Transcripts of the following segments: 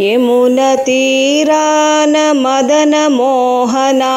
యమున తీరాన మదన మోహనా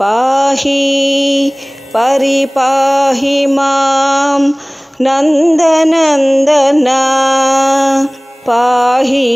పాహి పరిపాహి మాం నందనందన పాహి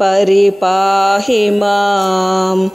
పరిపాహి మాం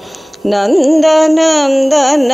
నందనందన.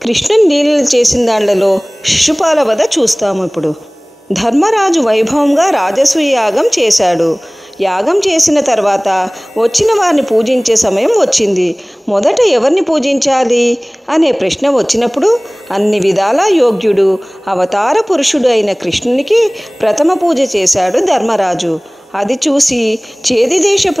కృష్ణ నీళ్ళు చేసిన దాంట్లో శిశుపాల వద చూస్తాము ఇప్పుడు. ధర్మరాజు వైభవంగా రాజసూయ యాగం చేశాడు. యాగం చేసిన తర్వాత వచ్చిన వారిని పూజించే సమయం వచ్చింది. మొదట ఎవరిని పూజించాలి? అనే ప్రశ్న వచ్చినప్పుడు అన్ని విధాలా యోగ్యుడు అవతార పురుషుడు అయిన కృష్ణునికి ప్రథమ పూజ చేశాడు ధర్మరాజు. అది చూసి చేది దేశపు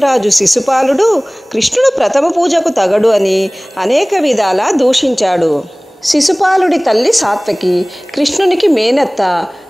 రాజు శిశుపాలుడు కృష్ణుడు ప్రథమ పూజకు తగడు అని అనేక విధాలా దూషించాడు. శిశుపాలుడి తల్లి సాత్వకి కృష్ణునికి మేనత్త.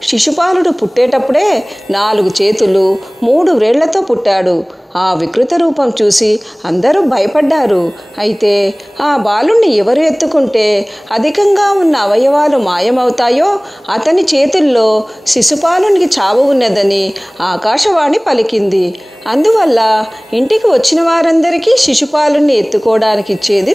శిశుపాలుడు పుట్టేటప్పుడే నాలుగు చేతులు మూడు వ్రేళ్ళతో పుట్టాడు. ఆ వికృత రూపం చూసి అందరూ భయపడ్డారు. అయితే ఆ బాలుణ్ణి ఎవరు ఎత్తుకుంటే అధికంగా ఉన్న అవయవాలు మాయమవుతాయో అతని చేతుల్లో శిశుపాలునికి చావు ఉన్నదని ఆకాశవాణి పలికింది. అందువల్ల ఇంటికి వచ్చిన వారందరికీ శిశుపాలుని ఎత్తుకోవడానికి ఇచ్చేది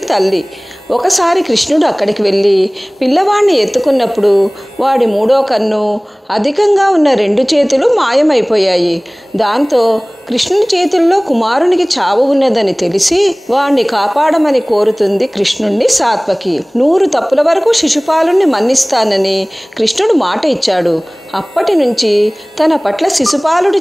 తల్లి. ఒకసారి కృష్ణుడు అక్కడికి వెళ్ళి పిల్లవాడిని ఎత్తుకున్నప్పుడు వాడి మూడో కన్ను అధికంగా ఉన్న రెండు చేతులు మాయమైపోయాయి. దాంతో కృష్ణుని చేతుల్లో కుమారునికి చావు ఉన్నదని తెలిసి వాణ్ణి కాపాడమని కోరుతుంది కృష్ణుణ్ణి సాత్వకి. నూరు తప్పుల వరకు శిశుపాలుణ్ణి మన్నిస్తానని కృష్ణుడు మాట ఇచ్చాడు. అప్పటి నుంచి తన పట్ల శిశుపాలుడు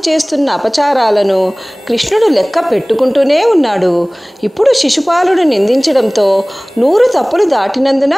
చేస్తున్న అపచారాలను కృష్ణుడు లెక్క పెట్టుకుంటూనే ఉన్నాడు. ఇప్పుడు శిశుపాలుడు నిందించడంతో నూరు తప్పులు దాటినందున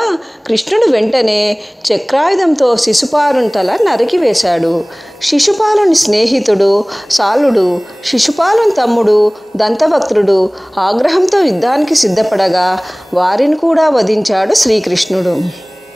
కృష్ణుడు వెంటనే చక్రాయుధంతో శిశుపాలుని తల నరికివేశాడు శిశుపాలుని స్నేహితుడు సాలుడు శిశుపాలుని తమ్ముడు దంతవక్త్రుడు ఆగ్రహంతో యుద్ధానికి సిద్ధపడగా వారిని కూడా వధించాడు శ్రీకృష్ణుడు.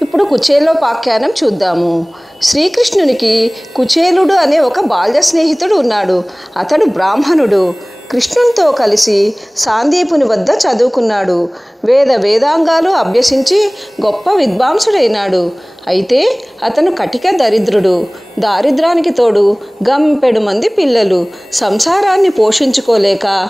ఇప్పుడు కుచేలో పాఖ్యానం చూద్దాము. శ్రీకృష్ణునికి కుచేలుడు అనే ఒక బాల్య స్నేహితుడు ఉన్నాడు. అతడు బ్రాహ్మణుడు. కృష్ణునితో కలిసి సాందీపుని వద్ద చదువుకున్నాడు. వేద వేదాంగాలు అభ్యసించి గొప్ప విద్వాంసుడైనాడు. అయితే అతను కటిక దరిద్రుడు. దారిద్రానికి తోడు గంపెడు మంది పిల్లలు. సంసారాన్ని పోషించుకోలేక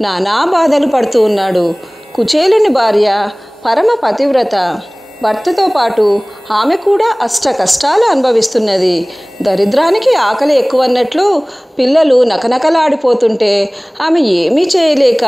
నానా బాధలు పడుతూ ఉన్నాడు. కుచేలుని భార్య పరమ పతివ్రత. భర్తతో పాటు ఆమె కూడా అష్ట కష్టాలు అనుభవిస్తున్నది. దరిద్రానికి ఆకలి ఎక్కువన్నట్లు పిల్లలు నకనకలాడిపోతుంటే ఆమె ఏమీ చేయలేక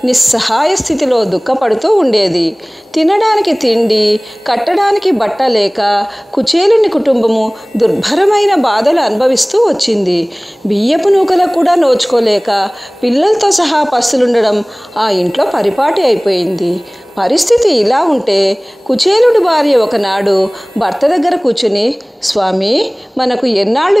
నిస్సహాయ స్థితిలో దుఃఖపడుతూ ఉండేది. తినడానికి తిండి కట్టడానికి బట్ట లేక కుచేలుని కుటుంబము దుర్భరమైన బాధలు అనుభవిస్తూ వచ్చింది. బియ్యపు నూకలకు కూడా నోచుకోలేక పిల్లలతో సహా పస్తులుండడం ఆ ఇంట్లో పరిపాటి అయిపోయింది. పరిస్థితి ఇలా ఉంటే కుచేలుడి భార్య ఒకనాడు భర్త దగ్గర కూర్చుని స్వామి మనకు ఎన్నాళ్ళు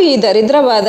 ఈ దరిద్ర బాధ?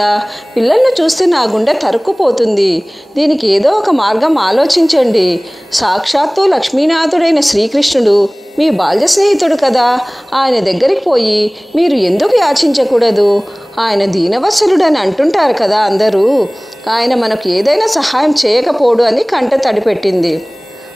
పిల్లలను చూస్తే నా గుండె తరుక్కుపోతుంది. దీనికి ఏదో ఒక మార్గం ఆలోచించండి. సాక్షాత్తు లక్ష్మీనాథుడైన శ్రీకృష్ణుడు మీ బాల్య స్నేహితుడు కదా. ఆయన దగ్గరికి పోయి మీరు ఎందుకు యాచించకూడదు? ఆయన దీనవత్సలుడని అంటుంటారు కదా అందరూ. ఆయన మనకు ఏదైనా సహాయం చేయకపోడు అని కంట తడిపెట్టింది.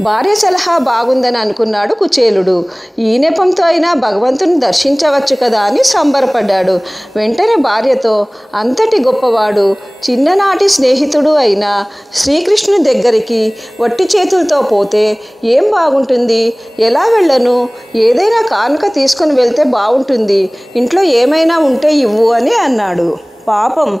భార్య సలహా బాగుందని అనుకున్నాడు కుచేలుడు. ఈ నెపంతో అయినా భగవంతుని దర్శించవచ్చు కదా అని సంబరపడ్డాడు. వెంటనే భార్యతో అంతటి గొప్పవాడు చిన్ననాటి స్నేహితుడు అయిన శ్రీకృష్ణుని దగ్గరికి వట్టి చేతులతో పోతే ఏం బాగుంటుంది? ఎలా వెళ్ళను? ఏదైనా కానుక తీసుకుని వెళ్తే బాగుంటుంది. ఇంట్లో ఏమైనా ఉంటే ఇవ్వు అని అన్నాడు. పాపం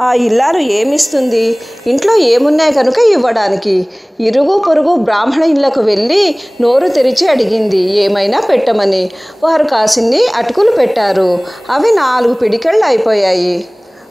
ఆ ఇల్లాలు ఏమిస్తుంది? ఇంట్లో ఏమున్నాయి కనుక ఇవ్వడానికి. ఇరుగు పొరుగు బ్రాహ్మణ ఇళ్ళకు వెళ్ళి నోరు తెరిచి అడిగింది. ఏమైనా పెట్టమని. వారు కాసిన్ని అటుకులు పెట్టారు. అవి నాలుగు పిడికెళ్ళు అయిపోయాయి.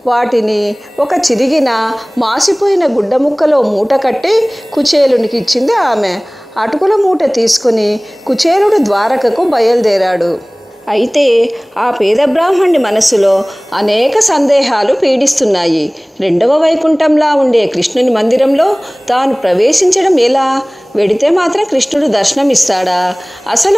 వాటిని ఒక చిరిగిన మాసిపోయిన గుడ్డ ముక్కలో మూట కట్టి కుచేలునికి ఇచ్చింది ఆమె. అటుకుల మూట తీసుకుని కుచేలుడు ద్వారకకు బయలుదేరాడు. అయితే ఆ పేద బ్రాహ్మణుడి మనసులో అనేక సందేహాలు పీడిస్తున్నాయి. రెండవ వైకుంఠంలా ఉండే కృష్ణుని మందిరంలో తాను ప్రవేశించడం ఎలా? వెడితే మాత్రం కృష్ణుడు దర్శనమిస్తాడా? అసలు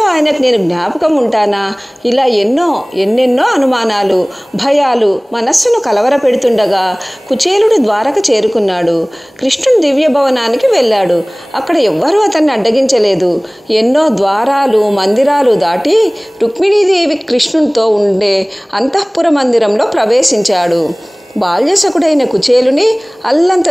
ఆయనకు నేను జ్ఞాపకం ఉంటానా? ఇలా ఎన్నో ఎన్నెన్నో అనుమానాలు భయాలు మనస్సును కలవర పెడుతుండగా కుచేలుడు ద్వారక చేరుకున్నాడు. కృష్ణుడు దివ్య భవనానికి వెళ్ళాడు. అక్కడ ఎవ్వరూ అతన్ని అడ్డగించలేదు. ఎన్నో ద్వారాలు మందిరాలు దాటి రుక్మిణీదేవి కృష్ణునితో ఉండే అంతఃపుర మందిరంలో ప్రవేశించాడు. బాల్యసకుడైన కుచేలుని అల్లంత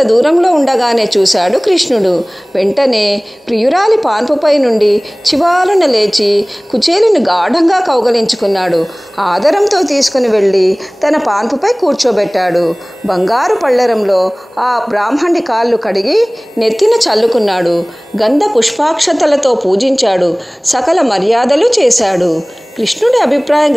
దూరంలో ఉండగానే చూశాడు కృష్ణుడు. వెంటనే ప్రియురాలి పాన్పుపై నుండి చివాలున లేచి కుచేలుని గాఢంగా కౌగలించుకున్నాడు. ఆదరంతో తీసుకుని వెళ్ళి తన పాన్పుపై కూర్చోబెట్టాడు. బంగారు పళ్ళరంలో ఆ బ్రాహ్మణి కాళ్ళు కడిగి నెత్తిన చల్లుకున్నాడు. గంధ పుష్పాక్షతలతో పూజించాడు. సకల మర్యాదలు చేశాడు. కృష్ణుడి అభిప్రాయం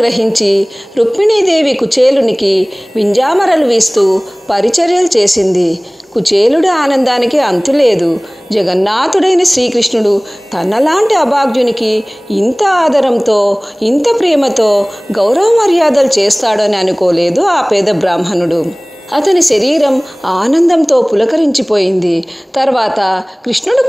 గ్రహించి రుక్మిణీదేవి కుచేలునికి వింజామరలు వీస్తూ పరిచర్యలు చేసింది. కుచేలుడి ఆనందానికి అంతులేదు జగన్నాథుడైన శ్రీకృష్ణుడు తనలాంటి అభాగ్యునికి ఇంత ఆదరంతో ఇంత ప్రేమతో గౌరవ మర్యాదలు చేస్తాడని అనుకోలేదు ఆ పేద బ్రాహ్మణుడు. అతని శరీరం ఆనందంతో పులకరించిపోయింది. తర్వాత కృష్ణుడు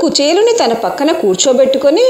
కుచేలుని తన పక్కన కూర్చోబెట్టుకొని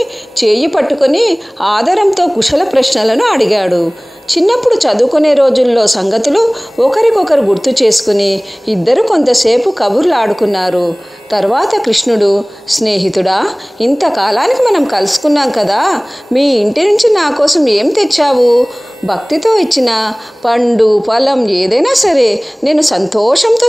చేయి పట్టుకొని ఆదరంతో కుశల ప్రశ్నలను అడిగాడు. చిన్నప్పుడు చదువుకునే రోజుల్లో సంగతులు ఒకరికొకరు గుర్తు చేసుకుని ఇద్దరు కొంతసేపు కబుర్లాడుకున్నారు. తర్వాత కృష్ణుడు స్నేహితుడా ఇంతకాలానికి మనం కలుసుకున్నాం కదా మీ ఇంటి నుంచి నా కోసం ఏం తెచ్చావు? భక్తితో ఇచ్చిన పండు ఫలం ఏదైనా సరే నేను సంతోషంతో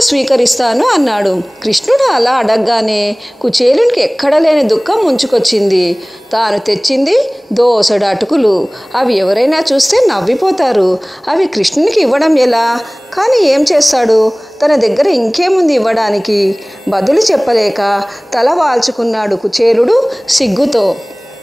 స్వీకరిస్తాను అన్నాడు. కృష్ణుడు అలా అడగగానే కుచేలునికి ఎక్కడ లేని దుఃఖం ముంచుకొచ్చింది. తాను తెచ్చింది దోసడు అటుకులు. అవి ఎవరైనా చూస్తే నవ్విపోతారు. అవి కృష్ణునికి ఇవ్వడం ఎలా? కానీ ఏం చేస్తాడు? తన దగ్గర ఇంకేముంది ఇవ్వడానికి? బదులు చెప్పలేక తల వాల్చుకున్నాడు కుచేలుడు సిగ్గుతో.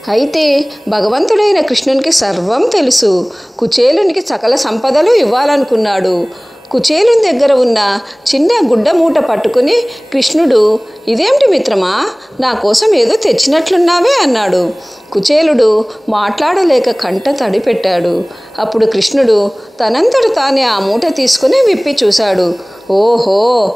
అయితే భగవంతుడైన కృష్ణునికి సర్వం తెలుసు. కుచేలునికి సకల సంపదలు ఇవ్వాలనుకున్నాడు. కుచేలుని దగ్గర ఉన్న చిన్న గుడ్డ మూట పట్టుకుని కృష్ణుడు ఇదేమిటి మిత్రమా? నా కోసం ఏదో తెచ్చినట్లున్నావే అన్నాడు. కుచేలుడు మాట్లాడలేక కంట తడిపెట్టాడు. అప్పుడు కృష్ణుడు తనంతట తానే ఆ మూట తీసుకుని విప్పి చూశాడు. ఓహో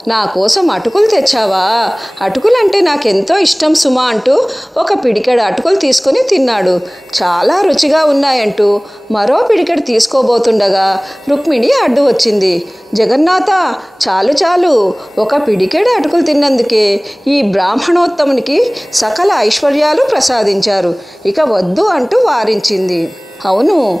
నా కోసం అటుకులు తెచ్చావా? అటుకులంటే నాకెంతో ఇష్టం సుమా అంటూ ఒక పిడికెడు అటుకులు తీసుకుని తిన్నాడు. చాలా రుచిగా ఉన్నాయంటూ మరో పిడికెడు తీసుకోబోతుండగా రుక్మిణి అడ్డు వచ్చింది. జగన్నాథ చాలు చాలు ఒక పిడికెడు అటుకులు తిన్నందుకే ఈ బ్రాహ్మణోత్తమునికి సకల ఐశ్వర్యాలు ప్రసాదించారు. ఇక వద్దు అంటూ వారించింది. అవును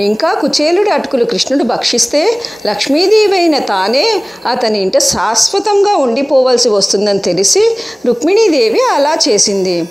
ఇంకా కుచేలుడి అటుకులు కృష్ణుడు భక్షిస్తే లక్ష్మీదేవైన తానే అతని ఇంట శాశ్వతంగా ఉండిపోవలసి వస్తుందని తెలిసి రుక్మిణీదేవి అలా చేసింది.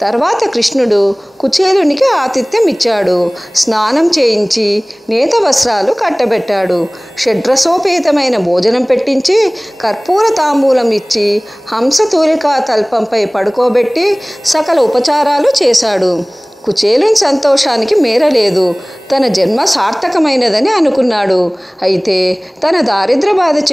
తర్వాత కృష్ణుడు కుచేలునికి ఆతిథ్యం ఇచ్చాడు. స్నానం చేయించి నేత వస్త్రాలు కట్టబెట్టాడు. షడ్రసోపేతమైన భోజనం పెట్టించి కర్పూర తాంబూలం ఇచ్చి హంసతూలికా తల్పంపై పడుకోబెట్టి సకల ఉపచారాలు చేశాడు. కుచేలుని సంతోషానికి మేరలేదు. తన జన్మ సార్థకమైనదని అనుకున్నాడు. అయితే తన దారిద్ర బాధ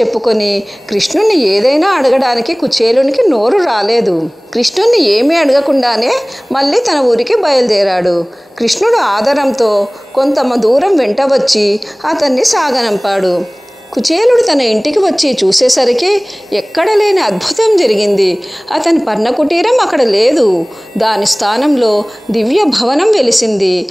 చెప్పుకొని కృష్ణుణ్ణి ఏదైనా అడగడానికి కుచేలునికి నోరు రాలేదు. కృష్ణుణ్ణి ఏమీ అడగకుండానే మళ్ళీ తన ఊరికి బయలుదేరాడు. కృష్ణుడు ఆదరంతో కొంత దూరం వెంట వచ్చి అతన్ని సాగనంపాడు. కుచేలుడు తన ఇంటికి వచ్చి చూసేసరికి ఎక్కడ లేని అద్భుతం జరిగింది. అతని పర్ణ కుటీరం అక్కడ లేదు. దాని స్థానంలో దివ్య భవనం వెలిసింది.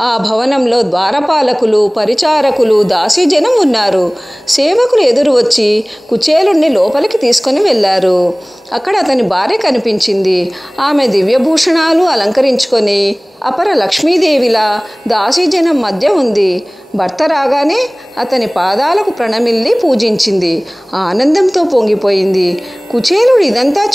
ఆ భవనంలో ద్వారపాలకులు పరిచారకులు దాసీజనం ఉన్నారు. సేవకులు ఎదురు వచ్చి కుచేలుణ్ణి లోపలికి తీసుకొని వెళ్ళారు. అక్కడ అతని భార్య కనిపించింది. ఆమె దివ్యభూషణాలు అలంకరించుకొని అపర లక్ష్మీదేవిలా దాసీజనం మధ్య ఉంది. భర్త రాగానే అతని పాదాలకు ప్రణమిల్లి పూజించింది. ఆనందంతో పొంగిపోయింది. కుచేలుడు ఇదంతా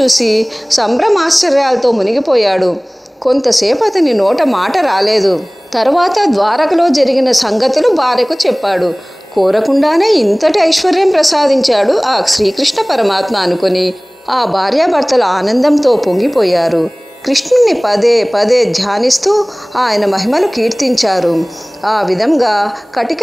చూసి సంభ్రమాశ్చర్యాలతో మునిగిపోయాడు. కొంతసేపు అతని నోట మాట రాలేదు. తర్వాత ద్వారకలో జరిగిన సంగతులు భార్యకు చెప్పాడు. కోరకుండానే ఇంతటి ఐశ్వర్యం ప్రసాదించాడు ఆ శ్రీకృష్ణ పరమాత్మ అనుకుని. ఆ భార్యాభర్తలు ఆనందంతో పొంగిపోయారు. కృష్ణుణ్ణి పదే పదే ధ్యానిస్తూ ఆయన మహిమలు కీర్తించారు. ఆ విధంగా కటిక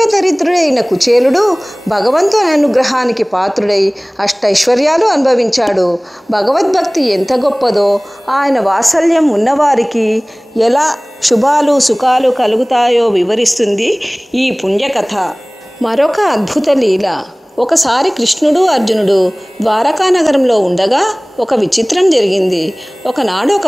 దరిద్రుడైన కుచేలుడు భగవంతుని అనుగ్రహానికి పాత్రుడై అష్టైశ్వర్యాలు అనుభవించాడు. భగవద్భక్తి ఎంత గొప్పదో ఆయన వాత్సల్యం ఉన్నవారికి ఎలా శుభాలు సుఖాలు కలుగుతాయో వివరిస్తుంది ఈ పుణ్యకథ. మరొక అద్భుత లీల. ఒకసారి కృష్ణుడు అర్జునుడు ద్వారకా నగరంలో ఉండగా ఒక విచిత్రం జరిగింది. ఒకనాడు ఒక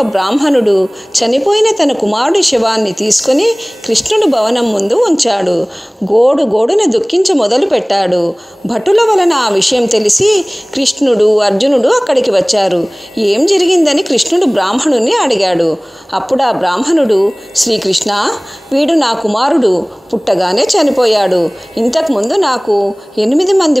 బ్రాహ్మణుడు చనిపోయిన తన కుమారుడి శవాన్ని తీసుకొని కృష్ణుడు భవనం ముందు ఉంచాడు. గోడు గోడున దుఃఖించ మొదలు పెట్టాడు. భటుల వలన ఆ విషయం తెలిసి కృష్ణుడు అర్జునుడు అక్కడికి వచ్చారు. ఏం జరిగిందని కృష్ణుడు బ్రాహ్మణుని అడిగాడు. అప్పుడు ఆ బ్రాహ్మణుడు శ్రీకృష్ణ వీడు నా కుమారుడు పుట్టగానే చనిపోయాడు. ఇంతకుముందు నాకు ఎనిమిది మంది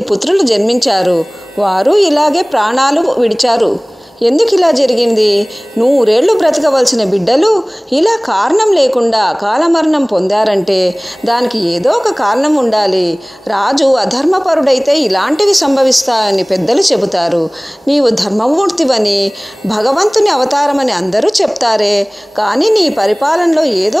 పుత్రులు జన్మించారు. వారు ఇలాగే ప్రాణాలు విడిచారు. ఎందుకు ఇలా జరిగింది? నూరేళ్ళు బ్రతకవలసిన బిడ్డలు ఇలా కారణం లేకుండా కాలమరణం పొందారంటే దానికి ఏదో ఒక కారణం ఉండాలి. రాజు అధర్మపరుడైతే ఇలాంటివి సంభవిస్తాయని పెద్దలు చెబుతారు. నీవు ధర్మమూర్తివని భగవంతుని అవతారమని అందరూ చెప్తారే. కానీ నీ పరిపాలనలో ఏదో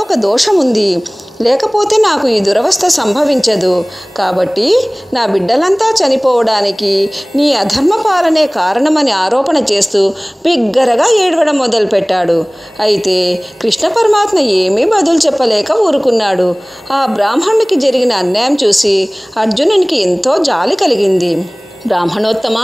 ఒక దోషం ఉంది. లేకపోతే నాకు ఈ దురవస్థ సంభవించదు. కాబట్టి నా బిడ్డలంతా చనిపోవడానికి నీ అధర్మ పాలనే కారణమని ఆరోపణ చేస్తూ బిగ్గరగా ఏడవడం మొదలుపెట్టాడు. అయితే కృష్ణ పరమాత్మ ఏమీ బదులు చెప్పలేక ఊరుకున్నాడు. ఆ బ్రాహ్మణుడికి జరిగిన అన్యాయం చూసి అర్జునునికి ఎంతో జాలి కలిగింది. బ్రాహ్మణోత్తమ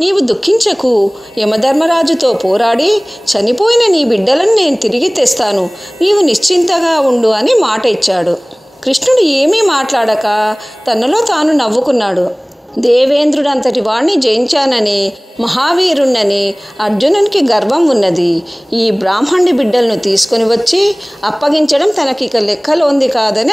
నీవు దుఃఖించకు. యమధర్మరాజుతో పోరాడి చనిపోయిన నీ బిడ్డలను నేను తిరిగి తెస్తాను. నీవు నిశ్చింతగా ఉండు అని మాట ఇచ్చాడు. కృష్ణుడు ఏమీ మాట్లాడక తనలో తాను నవ్వుకున్నాడు. దేవేంద్రుడంతటి వాణ్ణి జయించానని మహావీరుణ్ణని అర్జునునికి గర్వం ఉన్నది. ఈ బ్రాహ్మణుడి బిడ్డలను తీసుకొని వచ్చి అప్పగించడం తనకి ఇక లెక్కలోంది కాదని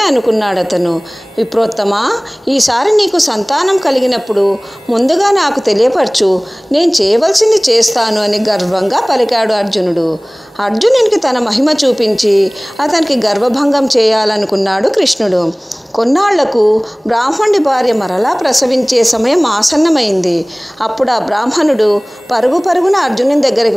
అనుకున్నాడు అతను విప్రోత్తమ ఈసారి నీకు సంతానం కలిగినప్పుడు ముందుగా నాకు తెలియపరచు. నేను చేయవలసింది చేస్తాను అని గర్వంగా పలికాడు అర్జునుడు. అర్జునునికి తన మహిమ చూపించి అతనికి గర్వభంగం చేయాలనుకున్నాడు కృష్ణుడు. కొన్నాళ్ళకు బ్రాహ్మణుడి భార్య మరలా ప్రసవించే సమయం ఆసన్నమైంది. అప్పుడు ఆ బ్రాహ్మణుడు పరుగు పరుగున అర్జునుని దగ్గరికి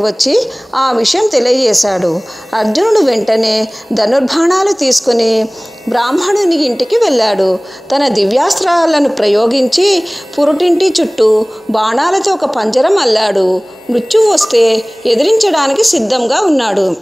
వచ్చి ఆ విషయం తెలియజేశాడు. అర్జునుడు వెంటనే ధనుర్బాణాలు తీసుకుని బ్రాహ్మణుని ఇంటికి వెళ్ళాడు. తన దివ్యాస్త్రాలను ప్రయోగించి పురుటింటి చుట్టూ బాణాలతో ఒక పంజరం అల్లాడు. మృత్యువు వస్తే ఎదిరించడానికి సిద్ధంగా ఉన్నాడు.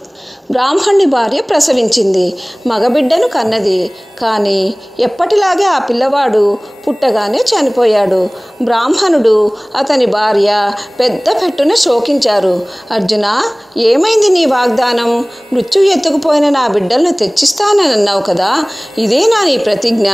బ్రాహ్మణుని భార్య ప్రసవించింది. మగబిడ్డను కన్నది. కానీ ఎప్పటిలాగే ఆ పిల్లవాడు పుట్టగానే చనిపోయాడు. బ్రాహ్మణుడు అతని భార్య పెద్ద పెట్టున శోకించారు. అర్జున ఏమైంది నీ వాగ్దానం? మృత్యు ఎత్తుకుపోయిన నా బిడ్డలను తెచ్చిస్తానని అన్నావు కదా. ఇదే నా నీ ప్రతిజ్ఞ.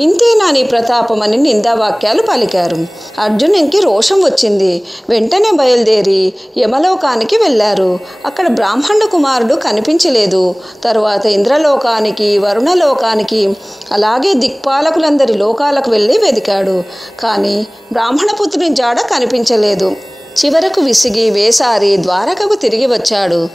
ఇంతే నా నీ ప్రతాపమని నిందావాక్యాలు పలికారు. అర్జునునికి రోషం వచ్చింది. వెంటనే బయలుదేరి యమలోకానికి వెళ్ళారు. అక్కడ బ్రాహ్మణ కుమారుడు కనిపించలేదు. తరువాత ఇంద్రలోకానికి వరుణలోకానికి అలాగే దిక్పాలకులందరి లోకాలకు వెళ్ళి వెదికాడు కానీ బ్రాహ్మణపుత్రుని జాడ కనిపించలేదు. చివరకు విసిగి వేసారి ద్వారకకు తిరిగి వచ్చాడు.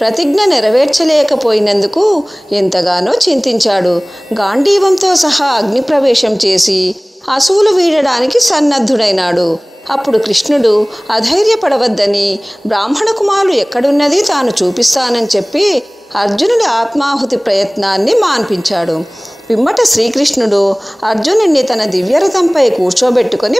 ప్రతిజ్ఞ నెరవేర్చలేకపోయినందుకు ఎంతగానో చింతించాడు. గాంధీవంతో సహా అగ్నిప్రవేశం చేసి అసువులు వీడడానికి సన్నద్ధుడైనాడు. అప్పుడు కృష్ణుడు అధైర్యపడవద్దని బ్రాహ్మణ కుమారులు ఎక్కడున్నది తాను చూపిస్తానని చెప్పి అర్జునుడి ఆత్మాహుతి ప్రయత్నాన్ని మాన్పించాడు. పిమ్మట శ్రీకృష్ణుడు అర్జునుడిని తన దివ్యరథంపై కూర్చోబెట్టుకొని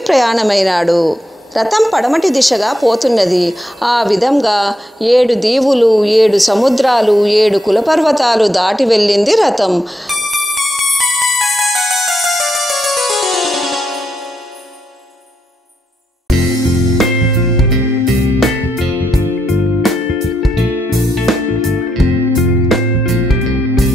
ప్రయాణమైనాడు. రథం పడమటి దిశగా పోతున్నది. ఆ విధంగా ఏడు దీవులు ఏడు సముద్రాలు ఏడు కులపర్వతాలు దాటి వెళ్ళింది రథం.